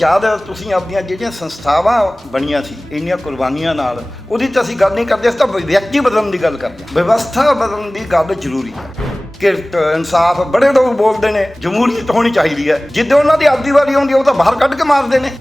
ਜਦ ਤੁਸੀਂ ਆਪਣੀਆਂ ਜਿਹੜੀਆਂ ਸੰਸਥਾਵਾਂ ਬਣੀਆਂ ਸੀ ਇੰਨੀਆਂ ਕੁਰਬਾਨੀਆਂ ਨਾਲ ਉਹਦੀ ਤਾਂ ਅਸੀਂ ਗੱਲ ਨਹੀਂ ਕਰਦੇ ਅਸੀਂ ਤਾਂ ਵਿਅਕਤੀ ਬਦਲਣ ਦੀ ਗੱਲ ਕਰਦੇ ਹਾਂ। ਵਿਵਸਥਾ ਬਦਲਣ ਦੀ ਗੱਲ ਜ਼ਰੂਰੀ ਹੈ। ਕਿਰਤ ਇਨਸਾਫ ਬੜੇ ਲੋਕ ਬੋਲਦੇ ਨੇ ਜਮਹੂਰੀਅਤ ਹੋਣੀ ਚਾਹੀਦੀ ਹੈ। ਜਿੱਦਾਂ ਉਹਨਾਂ ਦੀ ਆਪਦੀ ਵਾਰੀ ਆਉਂਦੀ ਹੈ, ਉਹ ਤਾਂ ਬਾਹਰ ਕੱਢ ਕੇ ਮਾਰਦੇ ਨੇ।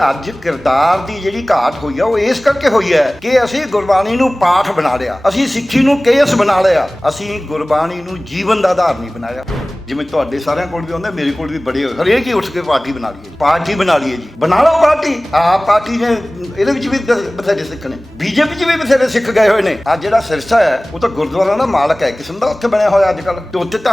ਅੱਜ ਕਿਰਦਾਰ ਦੀ ਜਿਹੜੀ ਘਾਟ ਹੋਈ ਆ, ਉਹ ਇਸ ਕਰਕੇ ਹੋਈ ਹੈ ਕਿ ਅਸੀਂ ਗੁਰਬਾਣੀ ਨੂੰ ਪਾਠ ਬਣਾ ਲਿਆ। ਅਸੀਂ ਸਿੱਖੀ ਨੂੰ ਕੇਸ ਬਣਾ ਲਿਆ। ਅਸੀਂ ਗੁਰਬਾਣੀ ਨੂੰ ਜੀਵਨ ਦਾ ਆਧਾਰ ਨਹੀਂ ਬਣਾਇਆ। ਜਿਵੇਂ ਤੁਹਾਡੇ ਸਾਰਿਆਂ ਕੋਲ ਵੀ ਹੁੰਦਾ ਮੇਰੇ ਕੋਲ ਵੀ ਬੜੇ ਹਰੇਕ ਹੀ ਉੱਠ ਕੇ ਪਾਰਟੀ ਬਣਾ ਲਈਏ। ਪਾਰਟੀ ਬਣਾ ਲਈਏ ਜੀ। ਬਣਾ ਲਓ ਪਾਰਟੀ ਆਪ ਪਾਰਟੀ ਨੇ, ਇਹਦੇ ਵਿੱਚ ਵੀ ਬਥੇਰੇ ਸਿੱਖ ਨੇ। ਬੀਜੇਪੀ 'ਚ ਵੀ ਬਥੇਰੇ ਸਿੱਖ ਗਏ ਹੋਏ ਨੇ। ਆ ਜਿਹੜਾ ਸਿਰਸਾ ਹੈ, ਉਹ ਤਾਂ ਗੁਰਦੁਆਰਾ ਦਾ ਮਾਲਕ ਹੈ। ਕਿਸਮ ਦਾ ਉੱਥੇ ਬਣਿਆ ਹੋਇਆ ਅੱਜ ਕੱਲ ਤੇ ਉੱਥੇ ਤਾਂ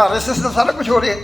ਆਰਐਸਐਸ ਦਾ ਸਾਰਾ ਕੁਝ ਹੋ ਰਿਹਾ।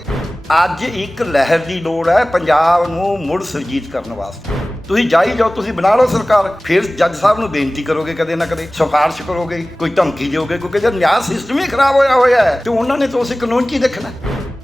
ਅੱਜ ਇੱਕ ਲਹਿਰ ਦੀ ਲੋੜ ਹੈ ਪੰਜਾਬ ਨੂੰ ਮੁੜ ਸੁਰਜੀਤ ਕਰਨ ਵਾਸਤੇ। ਤੁਸੀਂ ਜਾਈ ਜਾਓ, ਤੁਸੀਂ ਬਣਾ ਲਓ ਸਰਕਾਰ। ਫਿਰ ਜੱਜ ਸਾਹਿਬ ਨੂੰ ਬੇਨਤੀ ਕਰੋਗੇ ਕਦੇ ਨਾ ਕਦੇ ਸਿਫਾਰਿਸ਼ ਕਰੋਗੇ, ਕੋਈ ਧਮਕੀ ਦਿਓਗੇ, ਕਿਉਂਕਿ ਜਦ ਨਿਆਂ ਸਿਸਟਮ ਹੀ ਖਰਾਬ ਹੋਇਆ ਹੋਇਆ ਹੈ, ਤੇ ਉਹਨਾਂ ਨੇ ਤਾਂ ਉਸੇ ਕਾਨੂੰਨ 'ਚ ਹੀ ਦੇਖਣਾ।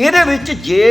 ਇਹਦੇ ਵਿੱਚ ਜੇ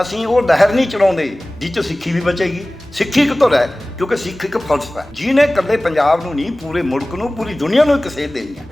ਅਸੀਂ ਉਹ ਲਹਿਰ ਨਹੀਂ ਚਲਾਉਂਦੇ, ਜਿਹ ਸਿੱਖੀ ਵੀ ਬਚੇਗੀ। ਸਿੱਖੀ ਕਿਤੋਂ ਰਹਿ ਕਿਉਂਕਿ ਸਿੱਖ ਇੱਕ ਫਲਸਫਾ ਹੈ। ਜਿਹਨੇ ਇਕੱਲੇ ਪੰਜਾਬ ਨੂੰ ਨਹੀਂ, ਪੂਰੇ ਮੁਲਕ ਨੂੰ, ਪੂਰੀ ਦੁਨੀਆ ਨੂੰ ਇੱਕ ਸੇਧ ਦੇਣੀ ਹੈ।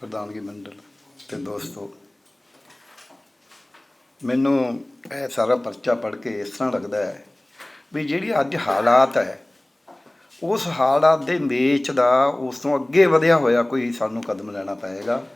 ਪ੍ਰਧਾਨਗੀ ਮੰਡਲ ਤੇ ਦੋਸਤੋ, ਮੈਨੂੰ ਇਹ ਸਾਰਾ ਪਰਚਾ ਪੜ੍ਹ ਕੇ ਇਸ ਤਰ੍ਹਾਂ ਲੱਗਦਾ ਹੈ ਵੀ ਜਿਹੜੀ ਅੱਜ ਹਾਲਾਤ ਹੈ ਉਸ ਹਾਲਾਤ ਦੇ ਮੇਚ ਦਾ ਉਸ ਤੋਂ ਅੱਗੇ ਵਧਿਆ ਹੋਇਆ ਕੋਈ ਸਾਨੂੰ ਕਦਮ ਲੈਣਾ ਪਏਗਾ।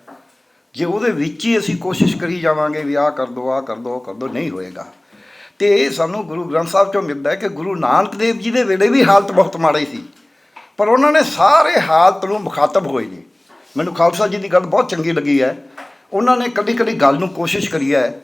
ਜੇ ਉਹਦੇ ਵਿੱਚ ਹੀ ਅਸੀਂ ਕੋਸ਼ਿਸ਼ ਕਰੀ ਜਾਵਾਂਗੇ ਵੀ ਆਹ ਕਰ ਦੋ, ਆਹ ਕਰ ਦੋ ਉਹ ਕਰ ਦੋ, ਨਹੀਂ ਹੋਏਗਾ। ਤੇ ਇਹ ਸਾਨੂੰ ਗੁਰੂ ਗ੍ਰੰਥ ਸਾਹਿਬ ਚੋਂ ਮਿਲਦਾ ਹੈ ਕਿ ਗੁਰੂ ਨਾਨਕ ਦੇਵ ਜੀ ਦੇ ਵੇਲੇ ਵੀ ਹਾਲਤ ਬਹੁਤ ਮਾੜੀ ਸੀ। ਪਰ ਉਹਨਾਂ ਨੇ ਸਾਰੇ ਹਾਲਤ ਨੂੰ ਮੁਖਾਤਬ ਹੋਏ ਨੇ। ਮੈਨੂੰ ਖਾਲਸਾ ਜੀ ਦੀ ਗੱਲ ਬਹੁਤ ਚੰਗੀ ਲੱਗੀ ਹੈ। ਉਹਨਾਂ ਨੇ ਕਦੀ ਕਦੀ ਗੱਲ ਨੂੰ ਕੋਸ਼ਿਸ਼ ਕਰੀ ਹੈ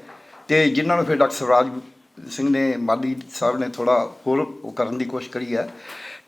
ਤੇ ਜਿਨ੍ਹਾਂ ਨੂੰ ਫਿਰ ਡਾਕਟਰ ਸਵਰਾਜ ਸਿੰਘ ਨੇ, ਮਾਲੀ ਸਾਹਿਬ ਨੇ ਥੋੜਾ ਹੋਰ ਉਹ ਕਰਨ ਦੀ ਕੋਸ਼ਿਸ਼ ਕਰੀ ਹੈ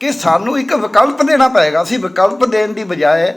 ਕਿ ਸਾਨੂੰ ਇੱਕ ਵਿਕਲਪ ਦੇਣਾ ਪਏਗਾ। ਅਸੀਂ ਵਿਕਲਪ ਦੇਣ ਦੀ ਬਜਾਏ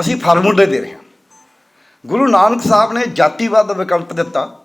ਅਸੀਂ ਫਾਰਮੂਲੇ ਦੇ ਰਹੇ ਹਾਂ। ਗੁਰੂ ਨਾਨਕ ਸਾਹਿਬ ਨੇ ਜਾਤੀਵਾਦ ਦਾ ਵਿਕਲਪ ਦਿੱਤਾ।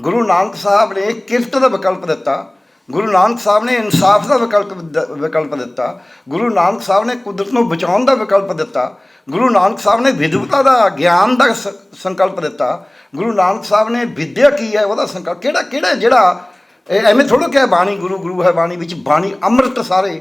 ਗੁਰੂ ਨਾਨਕ ਸਾਹਿਬ ਨੇ ਕਿਰਤ ਦਾ ਵਿਕਲਪ ਦਿੱਤਾ। ਗੁਰੂ ਨਾਨਕ ਸਾਹਿਬ ਨੇ ਇਨਸਾਫ ਦਾ ਵਿਕਲਪ ਵਿਕਲਪ ਦਿੱਤਾ। ਗੁਰੂ ਨਾਨਕ ਸਾਹਿਬ ਨੇ ਕੁਦਰਤ ਨੂੰ ਬਚਾਉਣ ਦਾ ਵਿਕਲਪ ਦਿੱਤਾ। ਗੁਰੂ ਨਾਨਕ ਸਾਹਿਬ ਨੇ ਵਿਦਵਤਾ ਦਾ ਗਿਆਨ ਦਾ ਸੰਕਲਪ ਦਿੱਤਾ। ਗੁਰੂ ਨਾਨਕ ਸਾਹਿਬ ਨੇ ਵਿਦਿਆ ਕੀ ਹੈ ਉਹਦਾ ਸੰਕਲਪ ਕਿਹੜਾ ਕਿਹੜਾ ਜਿਹੜਾ ਇਹ ਐਵੇਂ ਥੋੜ੍ਹਾ ਕਿ ਬਾਣੀ, ਗੁਰੂ ਗੁਰੂ ਹੈ ਬਾਣੀ ਵਿੱਚ, ਬਾਣੀ ਅੰਮ੍ਰਿਤ ਸਾਰੇ।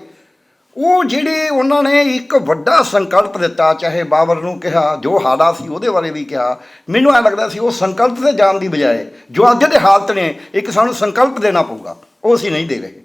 ਉਹ ਜਿਹੜੇ ਉਹਨਾਂ ਨੇ ਇੱਕ ਵੱਡਾ ਸੰਕਲਪ ਦਿੱਤਾ, ਚਾਹੇ ਬਾਬਰ ਨੂੰ ਕਿਹਾ, ਜੋ ਹਾਲਾ ਸੀ ਉਹਦੇ ਬਾਰੇ ਵੀ ਕਿਹਾ, ਮੈਨੂੰ ਐ ਲੱਗਦਾ ਸੀ ਉਹ ਸੰਕਲਪ ਤੇ ਜਾਣ ਦੀ ਬਜਾਏ, ਜੋ ਅੱਜ ਦੇ ਹਾਲਤ ਨੇ, ਇੱਕ ਸਾਨੂੰ ਸੰਕਲਪ ਦੇਣਾ ਪਊਗਾ, ਉਹ ਅਸੀਂ ਨਹੀਂ ਦੇ ਰਹੇ।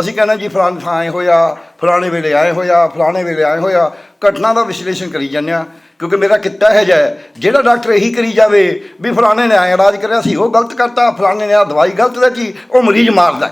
ਅਸੀਂ ਕਹਿੰਦੇ ਜੀ ਫਲਾਣੇ ਥਾਂ ਆਏ ਹੋਇਆ ਫਲਾਣੇ ਵੇਲੇ ਆਏ ਹੋਇਆ ਫਲਾਣੇ ਵੇਲੇ ਆਏ ਹੋਇਆ ਘਟਨਾ ਦਾ ਵਿਸ਼ਲੇਸ਼ਣ ਕਰੀ ਜਾਂਦੇ ਹਾਂ, ਕਿਉਂਕਿ ਮੇਰਾ ਕਿੱਤਾ ਹੈ ਜਿਹਾ ਜਿਹੜਾ ਡਾਕਟਰ ਇਹੀ ਕਰੀ ਜਾਵੇ ਵੀ ਫਲਾਣੇ ਨੇ ਐਂ ਇਲਾਜ ਕਰਿਆ ਸੀ, ਉਹ ਗਲਤ ਕਰਤਾ, ਫਲਾਣੇ ਨੇ ਆ ਦਵਾਈ ਗਲਤ ਦਿੱਤੀ, ਉਹ ਮਰੀਜ਼ ਮਾਰਦਾ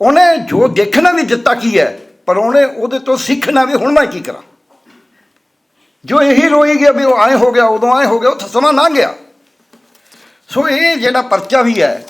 ਉਹਨੇ ਜੋ ਦੇਖਣਾ ਵੀ ਦਿੱਤਾ ਕੀ ਹੈ, ਪਰ ਉਹਨੇ ਉਹਦੇ ਤੋਂ ਸਿੱਖਣਾ ਵੀ ਹੁਣ ਮੈਂ ਕੀ ਕਰਾਂ। ਜੋ ਇਹੀ ਰੋਈ ਗਿਆ ਵੀ ਉਹ ਆਏ ਹੋ ਗਿਆ, ਉਦੋਂ ਆਏ ਹੋ ਗਿਆ ਉਹ ਸਮਾਂ ਨਾ ਗਿਆ। ਸੋ ਇਹ ਜਿਹੜਾ ਪਰਚਾ ਵੀ ਹੈ,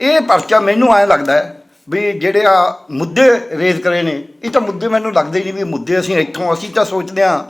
ਇਹ ਪਰਚਾ ਮੈਨੂੰ ਐਂ ਲੱਗਦਾ ਹੈ ਵੀ ਜਿਹੜੇ ਆ ਮੁੱਦੇ ਰੇਜ਼ ਕਰੇ ਨੇ, ਇਹ ਤਾਂ ਮੁੱਦੇ ਮੈਨੂੰ ਲੱਗਦੇ ਹੀ ਨਹੀਂ ਵੀ ਮੁੱਦੇ ਅਸੀਂ ਇੱਥੋਂ ਅਸੀਂ ਤਾਂ ਸੋਚਦੇ ਹਾਂ।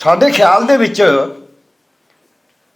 ਸਾਡੇ ਖਿਆਲ ਦੇ ਵਿੱਚ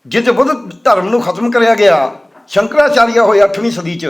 ਜਿੱਥੇ ਬੁੱਧ ਧਰਮ ਨੂੰ ਖਤਮ ਕਰਿਆ ਗਿਆ, ਸ਼ੰਕਰਾਚਾਰੀਆ ਹੋਏ 8ਵੀਂ ਸਦੀ 'ਚ,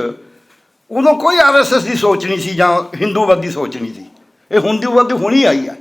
ਉਦੋਂ ਕੋਈ ਆਰਐਸਐਸ ਦੀ ਸੋਚ ਨਹੀਂ ਸੀ ਜਾਂ ਹਿੰਦੂਵਾਦੀ ਸੋਚ ਨਹੀਂ ਸੀ। ਇਹ ਹਿੰਦੂਵਾਦੀ ਦੀ ਹੁਣੀ ਆਈ ਆ।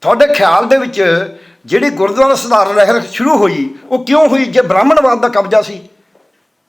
ਤੁਹਾਡੇ ਖਿਆਲ ਦੇ ਵਿੱਚ ਜਿਹੜੀ ਗੁਰਦੁਆਰਾ ਸੁਧਾਰ ਲਹਿਰ ਸ਼ੁਰੂ ਹੋਈ, ਉਹ ਕਿਉਂ ਹੋਈ? ਜੇ ਬ੍ਰਾਹਮਣਵਾਦ ਦਾ ਕਬਜ਼ਾ ਸੀ।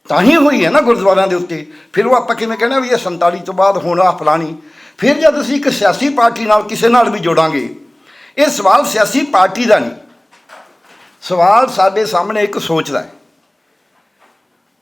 ਤਾਂ ਹੀ ਹੋਈ ਹੈ ਨਾ ਗੁਰਦੁਆਰਿਆਂ ਦੇ ਉੱਤੇ। ਫਿਰ ਉਹ ਆਪਾਂ ਕਿਵੇਂ ਕਹਿਣਾ ਵੀ ਇਹ 47 ਤੋਂ ਬਾਅਦ ਹੋਣਾ ਫਲਾਣੀ। ਫਿਰ ਜਦ ਅਸੀਂ ਇੱਕ ਸਿਆਸੀ ਪਾਰਟੀ ਨਾਲ ਕਿਸੇ ਨਾਲ ਵੀ ਜੋੜਾਂਗੇ, ਇਹ ਸਵਾਲ ਸਿਆਸੀ ਪਾਰਟੀ ਦਾ ਨਹੀਂ। ਸਵਾਲ ਸਾਡੇ ਸਾਹਮਣੇ ਇੱਕ ਸੋਚ ਦਾ ਹੈ।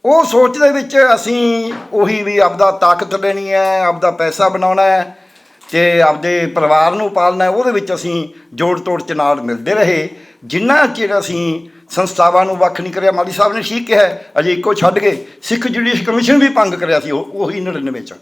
ਉਹ ਸੋਚ ਦੇ ਵਿੱਚ ਅਸੀਂ ਉਹੀ ਵੀ ਆਪਦਾ ਤਾਕਤ ਲੈਣੀ ਹੈ, ਆਪਦਾ ਪੈਸਾ ਬਣਾਉਣਾ ਹੈ ਤੇ ਆਪਦੇ ਪਰਿਵਾਰ ਨੂੰ ਪਾਲਣਾ ਉਹਦੇ ਵਿੱਚ ਅਸੀਂ ਜੋੜ ਤੋੜ ਚ ਨਾਲ ਮਿਲਦੇ ਰਹੇ। ਜਿੰਨਾ ਚਿਰ ਅਸੀਂ ਸੰਸਥਾਵਾਂ ਨੂੰ ਵੱਖ ਨਹੀਂ ਕਰਿਆ, ਮਾਲੀ ਸਾਹਿਬ ਨੇ ਠੀਕ ਕਿਹਾ ਅਜੇ ਇੱਕੋ ਛੱਡ ਕੇ ਸਿੱਖ ਜੁਡੀਸ਼ ਕਮਿਸ਼ਨ ਵੀ ਭੰਗ ਕਰਿਆ ਸੀ, ਉਹ ਉਹੀ 99 ਚ।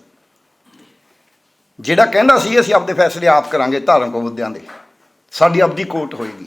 ਜਿਹੜਾ ਕਹਿੰਦਾ ਸੀ, ਅਸੀਂ ਆਪਦੇ ਫੈਸਲੇ ਆਪ ਕਰਾਂਗੇ ਧਾਰਮਿਕ ਮੁੱਦਿਆਂ ਦੇ। ਸਾਡੀ ਆਪਦੀ ਕੋਰਟ ਹੋਏਗੀ।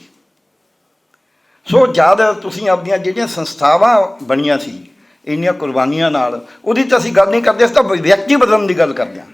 ਸੋ ਜਦ ਤੁਸੀਂ ਆਪਦੀਆਂ ਜਿਹੜੀਆਂ ਸੰਸਥਾਵਾਂ ਬਣੀਆਂ ਸੀ, ਇੰਨੀਆਂ ਕੁਰਬਾਨੀਆਂ ਨਾਲ, ਉਹਦੀ ਤਾਂ ਅਸੀਂ ਗੱਲ ਨਹੀਂ ਕਰਦੇ, ਅਸੀਂ ਤਾਂ ਵਿਅਕਤੀ ਬਦਲਣ ਦੀ ਗੱਲ ਕਰਦੇ ਹਾਂ।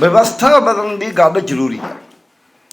ਵਿਵਸਥਾ ਬਦਲਣ ਦੀ ਗੱਲ ਜ਼ਰੂਰੀ ਹੈ।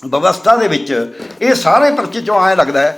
ਵਿਵਸਥਾ ਦੇ ਵਿੱਚ ਇਹ ਸਾਰੇ ਪਰਚੇ ਚੋਂ ਐਂ ਲੱਗਦਾ ਹੈ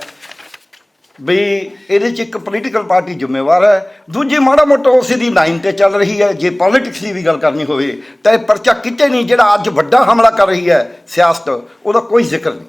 ਵੀ ਇਹਦੇ 'ਚ ਇੱਕ ਪੋਲੀਟੀਕਲ ਪਾਰਟੀ ਜ਼ਿੰਮੇਵਾਰ ਹੈ। ਦੂਜੀ ਮਾੜਾ ਮੋਟਾ ਉਸੇ ਦੀ ਲਾਈਨ ਤੇ ਚੱਲ ਰਹੀ ਹੈ। ਜੇ ਪੋਲਿਟਿਕਸ ਦੀ ਵੀ ਗੱਲ ਕਰਨੀ ਹੋਵੇ, ਤਾਂ ਇਹ ਪਰਚਾ ਕਿਤੇ ਨਹੀਂ, ਜਿਹੜਾ ਅੱਜ ਵੱਡਾ ਹਮਲਾ ਕਰ ਰਹੀ ਹੈ ਸਿਆਸਤ, ਉਹਦਾ ਕੋਈ ਜ਼ਿਕਰ ਨਹੀਂ।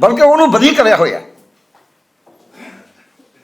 ਬਲਕਿ ਉਹਨੂੰ ਵਧੀ ਕਰਿਆ ਹੋਇਆ।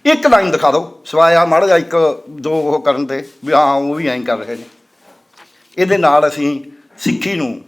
ਇੱਕ ਲਾਈਨ ਦਿਖਾ ਦਿਓ। ਸਵਾਇਆ ਮਾੜਾ ਜਿਹਾ ਇੱਕ, ਦੋ ਉਹ ਕਰਨ ਤੇ, ਵੀ ਹਾਂ, ਉਹ ਵੀ ਐਂ ਕਰ ਰਹੇ ਨੇ। ਇਹਦੇ ਨਾਲ ਅਸੀਂ ਸਿੱਖੀ ਨੂੰ,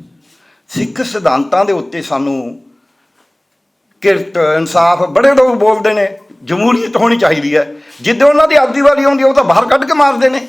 ਸਿੱਖ ਸਿਧਾਂਤਾਂ ਦੇ ਉੱਤੇ ਸਾਨੂੰ ਕਿਰਤ ਇਨਸਾਫ, ਬੜੇ ਲੋਕ ਬੋਲਦੇ ਨੇ, ਜਮਹੂਰੀਅਤ ਹੋਣੀ ਚਾਹੀਦੀ ਹੈ। ਜਿੱਦਾਂ ਉਹਨਾਂ ਦੀ ਆਪਦੀ ਵਾਰੀ ਆਉਂਦੀ ਉਹ ਤਾਂ ਬਾਹਰ ਕੱਢ ਕੇ ਮਾਰਦੇ ਨੇ।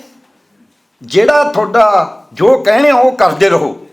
ਜਿਹੜਾ ਤੁਹਾਡਾ ਜੋ ਕਹਿਣੇ ਆ, ਉਹ ਕਰਦੇ ਰਹੋ।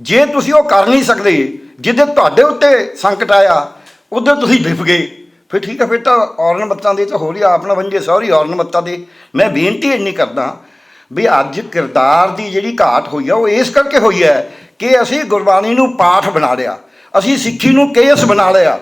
ਜੇ ਤੁਸੀਂ ਉਹ ਕਰ ਨਹੀਂ ਸਕਦੇ, ਜਿੱਦੇ ਤੁਹਾਡੇ ਉੱਤੇ ਸੰਕਟ ਆਇਆ, ਉਧਰ ਤੁਸੀਂ ਡਿੱਬ ਗਏ। ਫਿਰ ਠੀਕ ਹੈ, ਫਿਰ ਤਾਂ ਔਰਨ ਮੱਤਾਂ ਦੇ ਤਾਂ ਹੋ ਰਹੀ ਆਪਣਾ ਵੰਜੇ ਸੌਰੀ ਔਰਨ ਮੱਤਾਂ ਦੇ। ਮੈਂ ਬੇਨਤੀ ਇੰਨੀ ਕਰਦਾ ਵੀ ਅੱਜ ਕਿਰਦਾਰ ਦੀ ਜਿਹੜੀ ਘਾਟ ਹੋਈ ਆ, ਉਹ ਇਸ ਕਰਕੇ ਹੋਈ ਹੈ ਕਿ ਅਸੀਂ ਗੁਰਬਾਣੀ ਨੂੰ ਪਾਠ ਬਣਾ ਲਿਆ। ਅਸੀਂ ਸਿੱਖੀ ਨੂੰ ਕੇਸ ਬਣਾ ਲਿਆ।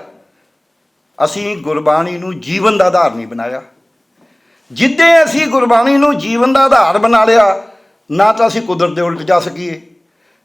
ਅਸੀਂ ਗੁਰਬਾਣੀ ਨੂੰ ਜੀਵਨ ਦਾ ਆਧਾਰ ਨਹੀਂ ਬਣਾਇਆ। ਜਿੱਦੇ ਅਸੀਂ ਗੁਰਬਾਣੀ ਨੂੰ ਜੀਵਨ ਦਾ ਆਧਾਰ ਬਣਾ ਲਿਆ, ਨਾ ਤਾਂ ਅਸੀਂ ਕੁਦਰਤ ਦੇ ਉਲਟ ਜਾ ਸਕੀਏ,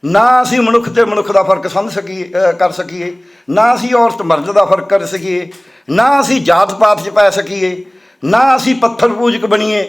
ਨਾ ਅਸੀਂ ਮਨੁੱਖ ਤੇ ਮਨੁੱਖ ਦਾ ਫ਼ਰਕ ਸਮਝ ਸਕੀਏ ਕਰ ਸਕੀਏ, ਨਾ ਅਸੀਂ ਔਰਤ ਮਰਦ ਦਾ ਫ਼ਰਕ ਕਰ ਸਕੀਏ, ਨਾ ਅਸੀਂ ਜਾਤ ਪਾਤ 'ਚ ਪੈ ਸਕੀਏ, ਨਾ ਅਸੀਂ ਪੱਥਰ ਪੂਜਕ ਬਣੀਏ,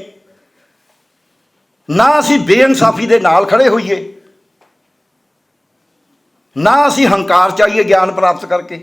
ਨਾ ਅਸੀਂ ਬੇਇਨਸਾਫੀ ਦੇ ਨਾਲ ਖੜੇ ਹੋਈਏ, ਨਾ ਅਸੀਂ ਹੰਕਾਰ ਚਾਹੀਏ ਗਿਆਨ ਪ੍ਰਾਪਤ ਕਰਕੇ।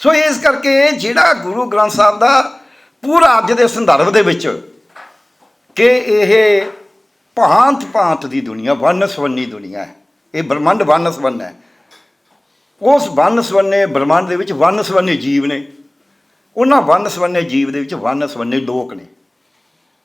ਸੋ ਇਸ ਕਰਕੇ ਜਿਹੜਾ ਗੁਰੂ ਗ੍ਰੰਥ ਸਾਹਿਬ ਦਾ ਪੂਰਾ ਅੱਜ ਦੇ ਸੰਦਰਭ ਦੇ ਵਿੱਚ ਕਿ ਇਹ ਭਾਂਤ ਭਾਂਤ ਦੀ ਦੁਨੀਆ ਵੰਨ ਸਵੰਨੀ ਦੁਨੀਆ ਹੈ, ਇਹ ਬ੍ਰਹਮੰਡ ਵੰਨ ਸਵੰਨ ਹੈ, ਉਸ ਵੰਨ ਸਵੰਨੇ ਬ੍ਰਹਮੰਡ ਦੇ ਵਿੱਚ ਵੰਨ ਸਵੰਨੇ ਜੀਵ ਨੇ, ਉਹਨਾਂ ਵੰਨ ਸਵੰਨੇ ਜੀਵ ਦੇ ਵਿੱਚ ਵੰਨ ਸਵੰਨੇ ਲੋਕ ਨੇ,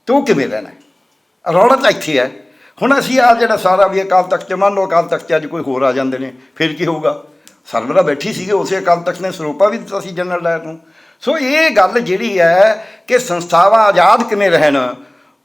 ਤੇ ਉਹ ਕਿਵੇਂ ਰਹਿਣਾ ਹੈ? ਰੌਲਾ ਤਾਂ ਇੱਥੇ ਹੈ, ਹੁਣ ਅਸੀਂ ਆ ਜਿਹੜਾ ਸਾਰਾ ਵੀ ਅਕਾਲ ਤਖਤ 'ਚ ਮੰਨ ਲਓ, ਅਕਾਲ ਤਖਤ ਅੱਜ ਕੋਈ ਹੋਰ ਆ ਜਾਂਦੇ ਨੇ, ਫਿਰ ਕੀ ਹੋਊਗਾ? ਸਰਵਰਾ ਬੈਠੀ ਸੀਗੇ, ਉਸੇ ਅਕਾਲ ਤਖਤ ਨੇ ਸਰੂਪਾ ਵੀ ਦਿੱਤਾ ਸੀ ਜਨਰਲ ਡਾਇਰ ਨੂੰ। ਸੋ ਇਹ ਗੱਲ ਜਿਹੜੀ ਹੈ ਕਿ ਸੰਸਥਾਵਾਂ ਆਜ਼ਾਦ ਕਿਵੇਂ ਰਹਿਣ,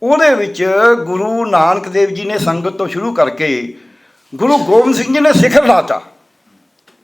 ਉਹਦੇ ਵਿੱਚ ਗੁਰੂ ਨਾਨਕ ਦੇਵ ਜੀ ਨੇ ਸੰਗਤ ਤੋਂ ਸ਼ੁਰੂ ਕਰਕੇ ਗੁਰੂ ਗੋਬਿੰਦ ਸਿੰਘ ਜੀ ਨੇ ਸਿਖਰ ਲਾਤਾ।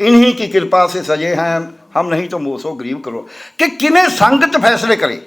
ਇਨਹੀ ਕੀ ਕਿਰਪਾ ਸੇ ਸਜੇ हैं ਹਮ ਨਹੀਂ ਤਾਂ ਮੋਸੋ ਗਰੀਬ ਕਰੋ। ਕਿ ਕਿਵੇਂ ਸੰਗਤ ਫੈਸਲੇ ਕਰੇ?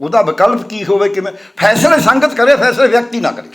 ਉਹਦਾ ਵਿਕਲਪ ਕੀ ਹੋਵੇ ਕਿਵੇਂ? ਫੈਸਲੇ ਸੰਗਤ ਕਰੇ, ਫੈਸਲੇ ਵਿਅਕਤੀ ਨਾ ਕਰੇ।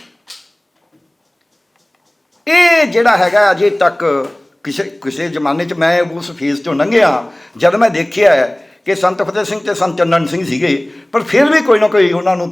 ਇਹ ਜਿਹੜਾ ਹੈਗਾ ਅਜੇ ਤੱਕ ਕਿਸੇ ਕਿਸੇ ਜ਼ਮਾਨੇ 'ਚ ਮੈਂ ਉਸ ਫੇਜ਼ 'ਚੋਂ ਲੰਘਿਆ, ਜਦ ਮੈਂ ਦੇਖਿਆ ਕਿ ਸੰਤ ਫਤਿਹ ਸਿੰਘ ਤੇ ਸੰਤ ਚੰਨਨ ਸਿੰਘ ਸੀਗੇ, ਪਰ ਫਿਰ ਵੀ ਕੋਈ ਨਾ ਕੋਈ ਉਹਨਾਂ ਨੂੰ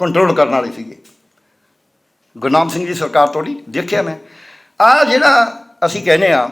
ਕੰਟਰੋਲ ਕਰਨ ਵਾਲੇ ਸੀਗੇ। ਗੁਰਨਾਮ ਸਿੰਘ ਦੀ ਸਰਕਾਰ ਤੋਂ ਨਹੀਂ, ਦੇਖਿਆ ਮੈਂ। ਆ ਜਿਹੜਾ ਅਸੀਂ ਕਹਿੰਦੇ ਆ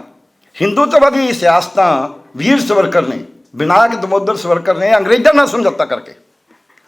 ਹਿੰਦੂਤਵਾਦੀ ਸਿਆਸਤਾਂ ਵੀਰ ਸਵਰਕਰ ਨੇ, ਵਿਨਾਇਕ ਦਮੋਦਰ ਸਵਰਕਰ ਨੇ ਅੰਗਰੇਜ਼ਾਂ ਨਾਲ ਸਮਝੌਤਾ ਕਰਕੇ,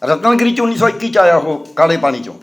ਰਤਨਗਿਰੀ ਚ 1921 ਚ ਆਇਆ ਉਹ ਕਾਲੇ ਪਾਣੀ ਚੋਂ।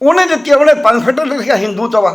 ਉਹਨੇ ਦਿੱਤੀ, ਉਹਨੇ ਪੰਜ ਫਿੱਟ ਲਿਖਿਆ ਹਿੰਦੂਤਵਾ।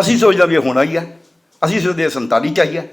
ਅਸੀਂ ਸੋਚਦਾ ਵੀ ਇਹ ਹੋਣਾ ਹੀ ਹੈ ਅਸੀਂ ਸੋਚਦੇ ਹਾਂ 47 ਚ ਆਈ ਹੈ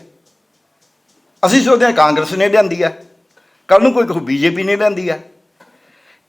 ਅਸੀਂ ਸੋਚਦੇ ਹਾਂ ਕਾਂਗਰਸ ਨੇ ਲਿਆਂਦੀ ਹੈ ਕੱਲ ਨੂੰ ਕੋਈ ਕਹੂ ਬੀਜੇਪੀ ਨੇ ਲਿਆਂਦੀ ਹੈ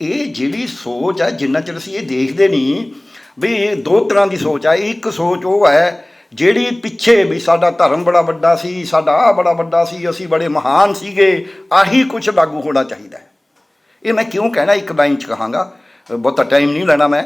ਇਹ ਜਿਹੜੀ ਸੋਚ ਹੈ ਜਿੰਨਾ ਚਿਰ ਅਸੀਂ ਇਹ ਦੇਖਦੇ ਨਹੀਂ, ਵੀ ਇਹ ਦੋ ਤਰ੍ਹਾਂ ਦੀ ਸੋਚ ਹੈ ਇੱਕ ਸੋਚ ਉਹ ਹੈ, ਜਿਹੜੀ ਪਿੱਛੇ ਵੀ ਸਾਡਾ ਧਰਮ ਬੜਾ ਵੱਡਾ ਸੀ, ਸਾਡਾ ਆ ਬੜਾ ਵੱਡਾ ਸੀ, ਅਸੀਂ ਬੜੇ ਮਹਾਨ ਸੀਗੇ, ਆਹੀ ਕੁਝ ਲਾਗੂ ਹੋਣਾ ਚਾਹੀਦਾ ਹੈ। ਇਹ ਮੈਂ ਕਿਉਂ ਕਹਿਣਾ, ਇੱਕ ਲਾਈਨ ਚ ਕਹਾਂਗਾ। ਬਹੁਤਾ ਟਾਈਮ ਨਹੀਂ ਲੈਣਾ ਮੈਂ।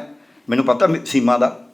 ਮੈਨੂੰ ਪਤਾ ਸੀਮਾ ਦਾ।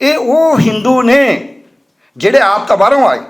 ਇਹ ਉਹ ਹਿੰਦੂ ਨੇ ਜਿਹੜੇ ਆਪ ਤਾਂ ਬਾਹਰੋਂ ਆਏ।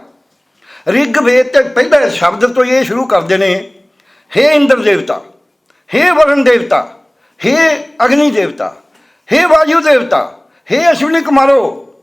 ਰਿਗਵੇਦ ਤੇ ਪਹਿਲੇ ਸ਼ਬਦ ਤੋਂ ਇਹ ਸ਼ੁਰੂ ਕਰਦੇ ਨੇ, ਹੇ ਇੰਦਰ ਦੇਵਤਾ, ਹੇ ਵਰਣ ਦੇਵਤਾ, ਹੇ ਅਗਨੀ ਦੇਵਤਾ, ਹੇ ਵਾਯੂ ਦੇਵਤਾ, ਹੇ ਅਸ਼ਵਨੀ ਕੁਮਾਰੋ,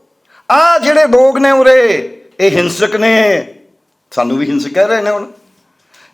ਆ ਜਿਹੜੇ ਲੋਕ ਨੇ ਉਰੇ, ਇਹ ਹਿੰਸਕ ਨੇ। ਸਾਨੂੰ ਵੀ ਹਿੰਸਕ ਕਹਿ ਰਹੇ ਨੇ ਹੁਣ।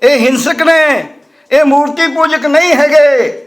ਇਹ ਹਿੰਸਕ ਨੇ, ਇਹ ਮੂਰਤੀ ਪੂਜਕ ਨਹੀਂ ਹੈਗੇ।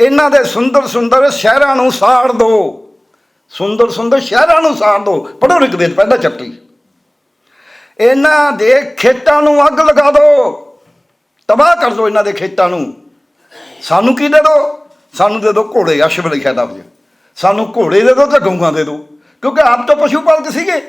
ਇਹਨਾਂ ਦੇ ਸੁੰਦਰ ਸੁੰਦਰ ਸ਼ਹਿਰਾਂ ਨੂੰ ਸਾੜ ਦੋ। ਸੁੰਦਰ ਸੁੰਦਰ ਸ਼ਹਿਰਾਂ ਨੂੰ ਸਾੜ ਦੋ। ਪੜੋ ਰਿਗਵੇਦ ਪਹਿਲਾ ਚੱਪੀ। ਇਹਨਾਂ ਦੇ ਖੇਤਾਂ ਨੂੰ ਅੱਗ ਲਗਾ ਦਿਓ ਤਬਾਹ ਕਰ ਦਿਓ ਇਹਨਾਂ ਦੇ ਖੇਤਾਂ ਨੂੰ। ਸਾਨੂੰ ਕੀ ਦੇ ਦਿਓ ਸਾਨੂੰ ਦੇ ਦਿਓ ਘੋੜੇ ਅਸ਼ਵ ਲਿਖਿਆ ਦਾ ਜੀ ਸਾਨੂੰ ਘੋੜੇ ਦੇ ਦਿਓ ਤੇ ਗਊਆਂ ਦੇ ਦਿਓ ਕਿਉਂਕਿ ਆਪ ਤਾਂ ਪਸ਼ੂ ਪਾਲਕ ਸੀਗੇ।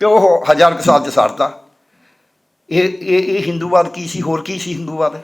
ਤੇ ਉਹ ਹਜ਼ਾਰ ਕੁ ਸਾਲ ਚ ਸਾੜਤਾ ਇਹ ਇਹ ਇਹ ਹਿੰਦੂਵਾਦ ਕੀ ਸੀ? ਹੋਰ ਕੀ ਸੀ ਹਿੰਦੂਵਾਦ?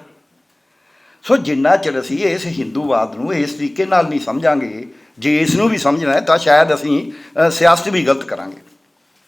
ਸੋ ਜਿੰਨਾ ਚਿਰ ਅਸੀਂ ਇਸ ਹਿੰਦੂਵਾਦ ਨੂੰ ਇਸ ਤਰੀਕੇ ਨਾਲ ਨਹੀਂ ਸਮਝਾਂਗੇ ਜੇ ਇਸ ਨੂੰ ਵੀ ਸਮਝਣਾ ਹੈ, ਤਾਂ ਸ਼ਾਇਦ ਅਸੀਂ ਸਿਆਸਤ ਵੀ ਗਲਤ ਕਰਾਂਗੇ।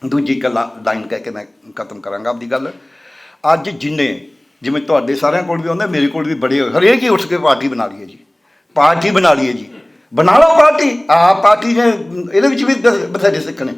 ਦੂਜੀ ਗੱਲਾਂ ਲਾਈਨ ਕਹਿ ਕੇ ਮੈਂ ਖਤਮ ਕਰਾਂਗਾ ਆਪਦੀ ਗੱਲ। ਅੱਜ ਜਿੰਨੇ, ਜਿਵੇਂ ਤੁਹਾਡੇ ਸਾਰਿਆਂ ਕੋਲ ਵੀ ਆਉਂਦੇ, ਮੇਰੇ ਕੋਲ ਵੀ ਬੜੇ ਹੋਏ। ਹਰੇਕ ਹੀ ਉੱਠ ਕੇ ਪਾਰਟੀ ਬਣਾ ਲਈਏ ਜੀ। ਪਾਰਟੀ ਬਣਾ ਲਈਏ ਜੀ। ਬਣਾ ਲਓ ਪਾਰਟੀ। ਆ ਪਾਰਟੀ ਨੇ, ਇਹਦੇ ਵਿੱਚ ਵੀ ਬਥੇਰੇ ਸਿੱਖ ਨੇ।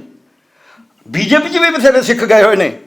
ਬੀਜੇਪੀ 'ਚ ਵੀ ਬਥੇਰੇ ਸਿੱਖ ਗਏ ਹੋਏ ਨੇ।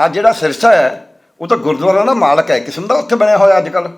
ਆ ਜਿਹੜਾ ਸਿਰਸਾ ਹੈ, ਉਹ ਤਾਂ ਗੁਰਦੁਆਰਾ ਦਾ ਮਾਲਕ ਹੈ। ਕਿਸਮ ਦਾ ਉੱਥੇ ਬਣਿਆ ਹੋਇਆ ਅੱਜ ਕੱਲ੍ਹ।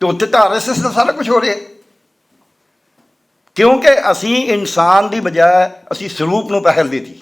ਤੇ ਉੱਥੇ ਤਾਂ ਆਰਐਸਐਸ ਦਾ ਸਾਰਾ ਕੁਝ ਹੋ ਰਿਹਾ। ਕਿਉਂਕਿ ਅਸੀਂ ਇਨਸਾਨ ਦੀ ਬਜਾਏ ਅਸੀਂ ਸਰੂਪ ਨੂੰ ਪਹਿਲ ਦਿੱਤੀ।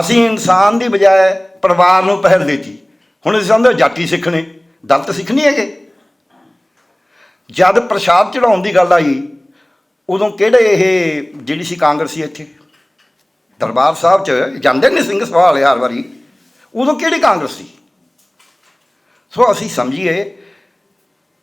ਅਸੀਂ ਇਨਸਾਨ ਦੀ ਬਜਾਏ ਪਰਿਵਾਰ ਨੂੰ ਪਹਿਲ ਦਿੱਤੀ। ਹੁਣ ਅਸੀਂ ਸਮਝਦੇ ਜਾਤੀ ਸਿੱਖਣੇ ਦਲਤ ਦਲਿਤ ਸਿੱਖ ਨਹੀਂ ਹੈਗੇ। ਜਦ ਪ੍ਰਸ਼ਾਦ ਚੜਾਉਣ ਦੀ ਗੱਲ ਆਈ, ਉਦੋਂ ਕਿਹੜੇ ਇਹ ਜਿਹੜੀ ਸੀ ਕਾਂਗਰਸੀ ਇੱਥੇ? ਦਰਬਾਰ ਸਾਹਿਬ 'ਚ ਜਾਂਦੇ ਨੇ ਸਿੰਘ ਸਵਾਲ ਹਰ ਵਾਰੀ। ਉਦੋਂ ਕਿਹੜੀ ਕਾਂਗਰਸ ਸੀ? ਸੋ ਅਸੀਂ ਸਮਝੀਏ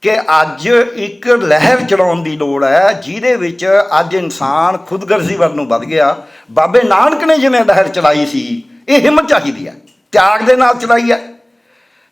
ਕਿ ਅੱਜ ਇੱਕ ਲਹਿਰ ਚਲਾਉਣ ਦੀ ਲੋੜ ਹੈ, ਜਿਹਦੇ ਵਿੱਚ ਅੱਜ ਇਨਸਾਨ ਖੁਦਗਰਜ਼ੀ ਵੱਲ ਨੂੰ ਵੱਧ ਗਿਆ। ਬਾਬੇ ਨਾਨਕ ਨੇ ਜਿਵੇਂ ਲਹਿਰ ਚਲਾਈ ਸੀ, ਇਹ ਹਿੰਮਤ ਚਾਹੀਦੀ ਹੈ। ਤਿਆਗ ਦੇ ਨਾਲ ਚਲਾਈ ਹੈ,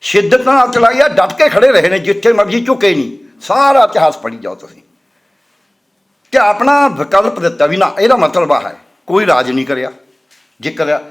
ਸ਼ਿੱਦਤ ਨਾਲ ਚਲਾਈ ਹੈ, ਡਟ ਕੇ ਖੜੇ ਰਹੇ ਨੇ, ਜਿੱਥੇ ਮਰਜ਼ੀ ਝੁਕੇ ਨਹੀਂ। ਸਾਰਾ ਇਤਿਹਾਸ ਪੜ੍ਹੀ ਜਾਓ ਤੁਸੀਂ। ਕਿ ਆਪਣਾ ਵਿਕਲਪ ਦਿੱਤਾ ਵੀ ਨਾ, ਇਹਦਾ ਮਤਲਬ ਆ ਹੈ, ਕੋਈ ਰਾਜ ਨਹੀਂ ਕਰਿਆ ਜੇ ਕਰਿਆ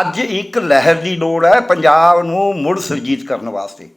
ਅੱਜ ਇੱਕ ਲਹਿਰ ਦੀ ਲੋੜ ਹੈ, ਪੰਜਾਬ ਨੂੰ ਮੁੜ ਸੁਰਜੀਤ ਕਰਨ ਵਾਸਤੇ।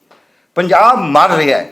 ਪੰਜਾਬ ਮਰ ਰਿਹਾ ਹੈ।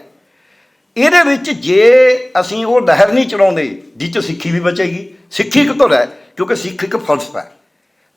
ਇਹਦੇ ਵਿੱਚ ਜੇ ਅਸੀਂ ਉਹ ਲਹਿਰ ਨਹੀਂ ਚਲਾਉਂਦੇ ਜਿਹ 'ਚ ਸਿੱਖੀ ਵੀ ਬਚੇਗੀ। ਸਿੱਖੀ ਇੱਕ ਕਿਤੋਂ ਰਹਿ ਕਿਉਂਕਿ ਸਿੱਖ ਇੱਕ ਫਲਸਫਾ ਹੈ।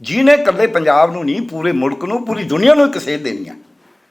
ਜਿਹਨੇ ਇਕੱਲੇ ਪੰਜਾਬ ਨੂੰ ਨਹੀਂ, ਪੂਰੇ ਮੁਲਕ ਨੂੰ, ਪੂਰੀ ਦੁਨੀਆ ਨੂੰ ਇੱਕ ਸੇਧ ਦੇਣੀ ਆ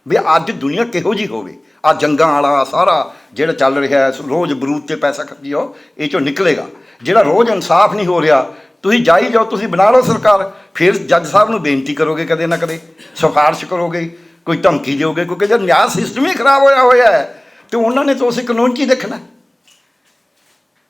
ਵੀ ਅੱਜ ਦੁਨੀਆ ਕਿਹੋ ਜੀ ਹੋਵੇ? ਆ ਜੰਗਾਂ ਵਾਲਾ ਸਾਰਾ ਜਿਹੜਾ ਚੱਲ ਰਿਹਾ ਰੋਜ਼ ਬਰੂਦ ਤੇ ਪੈਸਾ ਖਰਚੀ ਖਰਚੀਓ ਇਹ ਚੋਂ ਨਿਕਲੇਗਾ। ਜਿਹੜਾ ਰੋਜ਼ ਇਨਸਾਫ ਨਹੀਂ ਹੋ ਰਿਹਾ, ਤੁਸੀਂ ਜਾਈ ਜਾਓ, ਤੁਸੀਂ ਬਣਾ ਲਓ ਸਰਕਾਰ। ਫਿਰ ਜੱਜ ਸਾਹਿਬ ਨੂੰ ਬੇਨਤੀ ਕਰੋਗੇ ਕਦੇ ਨਾ ਕਦੇ, ਸਿਫਾਰਿਸ਼ ਕਰੋਗੇ, ਕੋਈ ਧਮਕੀ ਦਿਓਗੇ, ਕਿਉਂਕਿ ਜਦ ਨਿਆਂ ਸਿਸਟਮ ਹੀ ਖਰਾਬ ਹੋਇਆ ਹੋਇਆ ਹੈ ਤੇ ਉਹਨਾਂ ਨੇ ਤਾਂ ਅਸੀਂ ਕਾਨੂੰਨ 'ਚ ਹੀ ਦੇਖਣਾ।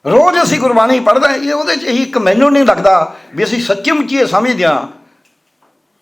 ਰੋਜ਼ ਅਸੀਂ ਗੁਰਬਾਣੀ ਪੜ੍ਹਦਾ ਇਹ ਉਹਦੇ 'ਚ ਇਹੀ ਇੱਕ ਮੈਨੂੰ ਨਹੀਂ ਲੱਗਦਾ ਵੀ ਅਸੀਂ ਸੱਚੀ ਮੁੱਚੀ ਇਹ ਸਮਝਦੇ ਹਾਂ।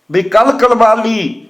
ਵੀ ਕਲ ਕਲਵਾਲੀ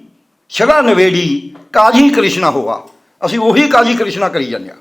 ਸ਼ਰਾ ਨਵੇੜੀ, ਕਾਜੀ ਕ੍ਰਿਸ਼ਨਾ ਹੋਆ। ਅਸੀਂ ਉਹੀ ਕਾਜੀ ਕ੍ਰਿਸ਼ਨਾ ਕਰੀ ਜਾਂਦੇ ਹਾਂ।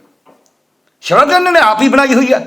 ਸ਼ਰਾ ਤਾਂ ਇਹਨਾਂ ਨੇ ਆਪ ਹੀ ਬਣਾਈ ਹੋਈ ਹੈ।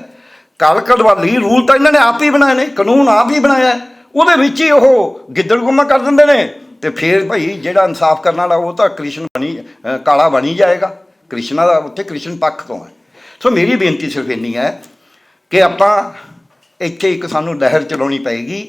ਕੱਲ ਕਲਵਾਲੀ ਰੂਲ ਤਾਂ ਇਹਨਾਂ ਨੇ ਆਪ ਹੀ ਬਣਾਏ ਨੇ, ਕਾਨੂੰਨ ਆਪ ਹੀ ਬਣਾਇਆ ਉਹਦੇ ਵਿੱਚ ਹੀ ਉਹ ਗਿੱਦੜ ਗੁੰਮਾ ਕਰ ਦਿੰਦੇ ਨੇ। ਤੇ ਫਿਰ ਭਾਈ ਜਿਹੜਾ ਇਨਸਾਫ ਕਰਨ ਵਾਲਾ ਉਹ ਤਾਂ ਕ੍ਰਿਸ਼ਨ ਬਣੀ ਕਾਲਾ ਬਣੀ ਜਾਏਗਾ। ਕ੍ਰਿਸ਼ਨਾ ਦਾ, ਉੱਥੇ ਕ੍ਰਿਸ਼ਨ ਪੱਖ ਤੋਂ ਹੈ। ਸੋ ਮੇਰੀ ਬੇਨਤੀ ਸਿਰਫ ਇੰਨੀ ਹੈ ਕਿ ਆਪਾਂ ਇੱਥੇ ਇੱਕ ਸਾਨੂੰ ਲਹਿਰ ਚਲਾਉਣੀ ਪਏਗੀ,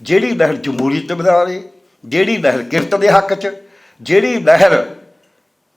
ਜਿਹੜੀ ਲਹਿਰ ਜਮਹੂਰੀਅਤ ਵਧਾਵੇ ਜਿਹੜੀ ਲਹਿਰ ਕਿਰਤ ਦੇ ਹੱਕ 'ਚ, ਜਿਹੜੀ ਲਹਿਰ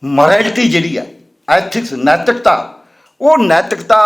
ਮੋਰੈਲਿਟੀ ਜਿਹੜੀ ਹੈ ਐਥਿਕਸ ਨੈਤਿਕਤਾ, ਉਹ ਨੈਤਿਕਤਾ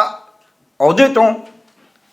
ਅਹੁਦੇ ਤੋਂ,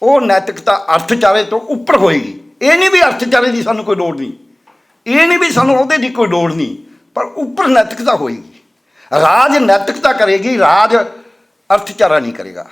ਉਹ ਨੈਤਿਕਤਾ ਅਰਥਚਾਰੇ ਤੋਂ ਉੱਪਰ ਹੋਏਗੀ। ਇਹ ਨਹੀਂ ਵੀ ਅਰਥਚਾਰੇ ਦੀ ਸਾਨੂੰ ਕੋਈ ਲੋੜ ਨਹੀਂ, ਇਹ ਨਹੀਂ ਵੀ ਸਾਨੂੰ ਉਹਦੇ ਦੀ ਕੋਈ ਲੋੜ ਨਹੀਂ, ਪਰ ਉੱਪਰ ਨੈਤਿਕਤਾ ਹੋਏਗੀ। ਰਾਜ ਨੈਤਿਕਤਾ ਕਰੇਗੀ, ਰਾਜ ਅਰਥਚਾਰਾ ਨਹੀਂ ਕਰੇਗਾ।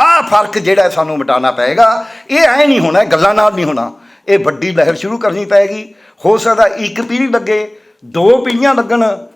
ਆਹ ਫ਼ਰਕ ਜਿਹੜਾ ਸਾਨੂੰ ਮਿਟਾਉਣਾ ਪਏਗਾ, ਇਹ ਐ ਨਹੀਂ ਹੋਣਾ ਗੱਲਾਂ ਨਾਲ ਨਹੀਂ ਹੋਣਾ। ਇਹ ਵੱਡੀ ਲਹਿਰ ਸ਼ੁਰੂ ਕਰਨੀ ਪਏਗੀ। ਹੋ ਸਕਦਾ ਇੱਕ ਪੀੜ੍ਹੀ ਲੱਗੇ, ਦੋ ਪੀੜ੍ਹੀਆਂ ਲੱਗਣ,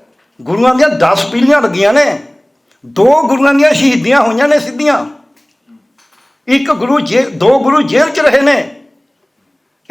ਗੁਰੂਆਂ ਦੀਆਂ 10 ਪੀੜ੍ਹੀਆਂ ਲੱਗੀਆਂ ਨੇ। ਦੋ ਗੁਰੂਆਂ ਦੀਆਂ ਸ਼ਹੀਦੀਆਂ ਹੋਈਆਂ ਨੇ ਸਿੱਧੀਆਂ। ਇੱਕ ਗੁਰੂ ਜੇ, ਦੋ ਗੁਰੂ ਜੇਲ੍ਹ 'ਚ ਰਹੇ ਨੇ।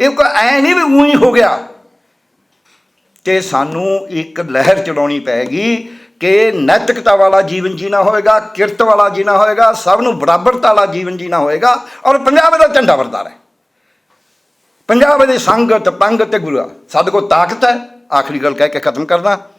ਇਹ ਕੋਈ ਐ ਨਹੀਂ ਵੀ ਉਹੀ ਹੋ ਗਿਆ। ਤੇ ਸਾਨੂੰ ਇੱਕ ਲਹਿਰ ਚਲਾਉਣੀ ਪਏਗੀ ਕਿ ਨੈਤਿਕਤਾ ਵਾਲਾ ਜੀਵਨ ਜੀਣਾ ਹੋਏਗਾ, ਕਿਰਤ ਵਾਲਾ ਜੀਣਾ ਹੋਏਗਾ, ਸਭ ਨੂੰ ਬਰਾਬਰਤਾ ਵਾਲਾ ਜੀਵਨ ਜੀਣਾ ਹੋਏਗਾ ਔਰ ਪੰਜਾਬ ਦਾ ਝੰਡਾ ਵਰਦਾਰ ਹੈ ਪੰਜਾਬ ਦੀ ਸੰਗਤ, ਪੰਗਤ ਤੇ ਗੁਰੂ ਸਾਡੇ ਕੋਲ ਤਾਕਤ ਹੈ। ਆਖਰੀ ਗੱਲ ਕਹਿ ਕੇ ਖਤਮ ਕਰਦਾ।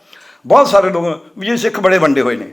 ਬਹੁਤ ਸਾਰੇ ਲੋਕ, ਵੀ ਜੀ ਸਿੱਖ ਬੜੇ ਵੰਡੇ ਹੋਏ ਨੇ।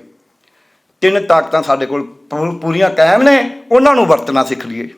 ਤਿੰਨ ਤਾਕਤਾਂ ਸਾਡੇ ਕੋਲ ਪੂ- ਪੂਰੀਆਂ ਕਾਇਮ ਨੇ, ਉਹਨਾਂ ਨੂੰ ਵਰਤਣਾ ਸਿੱਖ ਲਈਏ।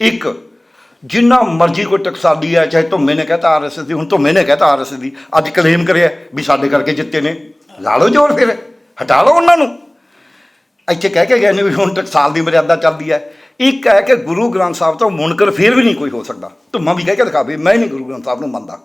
ਇੱਕ, ਜਿੰਨਾ ਮਰਜ਼ੀ ਕੋਈ ਟਕਸਾਲੀ ਹੈ, ਚਾਹੇ ਧੁੰਮੇ ਨੇ ਕਹਤਾ ਆਰਐਸਐਸ ਦੀ, ਹੁਣ ਧੁੰਮੇ ਨੇ ਕਹਤਾ ਆਰਐਸਐਸ ਦੀ। ਅੱਜ ਕਲੇਮ ਕਰਿਆ ਵੀ ਸਾਡੇ ਕਰਕੇ ਜਿੱਤੇ ਨੇ। ਲਾ ਲਓ ਜੋਰ ਫਿਰ, ਹਟਾ ਲਓ ਉਹਨਾਂ ਨੂੰ। ਇੱਥੇ ਕਹਿ ਕੇ ਗਏ ਨੇ ਵੀ ਹੁਣ ਟਕਸਾਲ ਦੀ ਮਰਿਆਦਾ ਚੱਲਦੀ ਹੈ। ਇੱਕ ਹੈ ਕਿ ਗੁਰੂ ਗ੍ਰੰਥ ਸਾਹਿਬ ਤੋਂ ਮੁਨਕਰ ਫਿਰ ਵੀ ਨਹੀਂ ਕੋਈ ਹੋ ਸਕਦਾ। ਧੁੰਮਾ ਵੀ ਕਹਿ ਕੇ ਦਿਖਾਵੇ ਮੈਂ ਨਹੀਂ ਗੁਰੂ ਗ੍ਰੰਥ ਸਾਹਿਬ ਨੂੰ ਮੰਨਦਾ।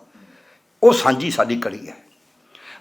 ਉਹ ਸਾਂਝੀ ਸਾਡੀ ਕੜੀ ਹੈ।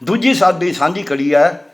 ਦੂਜੀ ਸਾਡੀ ਸਾਂਝੀ ਕੜੀ ਹੈ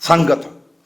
ਸੰਗਤ।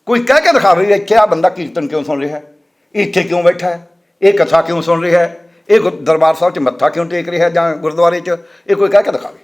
ਕੋਈ ਕਹਿ ਕੇ ਦਿਖਾਵੇ ਵੀ ਇੱਥੇ ਆ ਬੰਦਾ ਕੀਰਤਨ ਕਿਉਂ ਸੁਣ ਰਿਹਾ ਹੈ? ਇੱਥੇ ਕਿਉਂ ਬੈਠਾ ਹੈ? ਇਹ ਕਥਾ ਕਿਉਂ ਸੁਣ ਰਿਹਾ ਹੈ? ਇਹ ਗੁਰ- ਦਰਬਾਰ ਸਾਹਿਬ 'ਚ ਮੱਥਾ ਕਿਉਂ ਟੇਕ ਰਿਹਾ ਜਾਂ ਗੁਰਦੁਆਰੇ 'ਚ? ਇਹ ਕੋਈ ਕਹਿ ਕੇ ਦਿਖਾਵੇ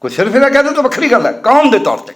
ਕੋਈ ਸਿਰਫ ਇਹਦਾ ਕਹਿੰਦੇ ਤਾਂ ਵੱਖਰੀ ਗੱਲ ਹੈ, ਕੌਮ ਦੇ ਤੌਰ ਤੇ।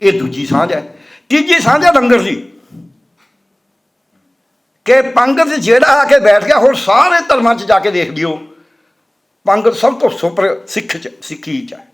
ਇਹ ਦੂਜੀ ਸਾਂਝ ਹੈ। ਤੀਜੀ ਸਾਂਝ ਹੈ ਲੰਗਰ ਦੀ। ਕਿ ਪੰਗਤ ਜਿਹੜਾ ਆ ਕੇ ਬੈਠ ਗਿਆ ਹੋਰ ਸਾਰੇ ਧਰਮਾਂ 'ਚ ਜਾ ਕੇ ਦੇਖ ਲਿਓ। ਪੰਗਤ ਸਭ ਤੋਂ ਸੁਪਰ ਸਿੱਖ 'ਚ, ਸਿੱਖੀ 'ਚ ਹੈ।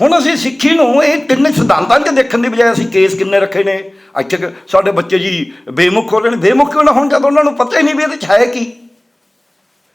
ਹੁਣ ਅਸੀਂ ਸਿੱਖੀ ਨੂੰ ਇਹ ਤਿੰਨ ਸਿਧਾਂਤਾਂ 'ਚ ਦੇਖਣ ਦੀ ਬਜਾਏ ਅਸੀਂ ਕੇਸ ਕਿੰਨੇ ਰੱਖੇ ਨੇ। ਅੱਜ ਕਿ ਸਾਡੇ ਬੱਚੇ ਜੀ ਬੇਮੁਖ ਹੋ ਰਹੇ ਨੇ। ਬੇਮੁਖ ਕਿਉਂ ਨਾ ਹੋਣ, ਜਦੋਂ ਉਹਨਾਂ ਨੂੰ ਪਤਾ ਹੀ ਨਹੀਂ ਵੀ ਇਹਦੇ 'ਚ ਹੈ ਕੀ।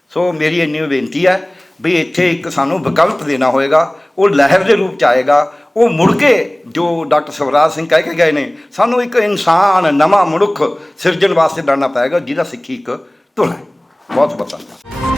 ਸੋ ਮੇਰੀ ਇੰਨੀ ਬੇਨਤੀ ਹੈ ਵੀ ਇੱਥੇ ਇੱਕ ਸਾਨੂੰ ਵਿਕਲਪ ਦੇਣਾ ਹੋਏਗਾ, ਉਹ ਲਹਿਰ ਦੇ ਰੂਪ 'ਚ ਆਏਗਾ। ਉਹ ਮੁੜ ਕੇ ਜੋ ਡਾਕਟਰ ਸਵਰਾਜ ਸਿੰਘ ਕਹਿ ਕੇ ਗਏ ਨੇ, ਸਾਨੂੰ ਇੱਕ ਇਨਸਾਨ, ਨਵਾਂ ਮਨੁੱਖ ਸਿਰਜਣ ਵਾਸਤੇ ਡਰਨਾ ਪਏਗਾ, ਜਿਹਦਾ ਸਿੱਖੀ ਇੱਕ ਧੁਨ ਹੈ। ਬਹੁਤ ਬਹੁਤ ਧੰਨਵਾਦ।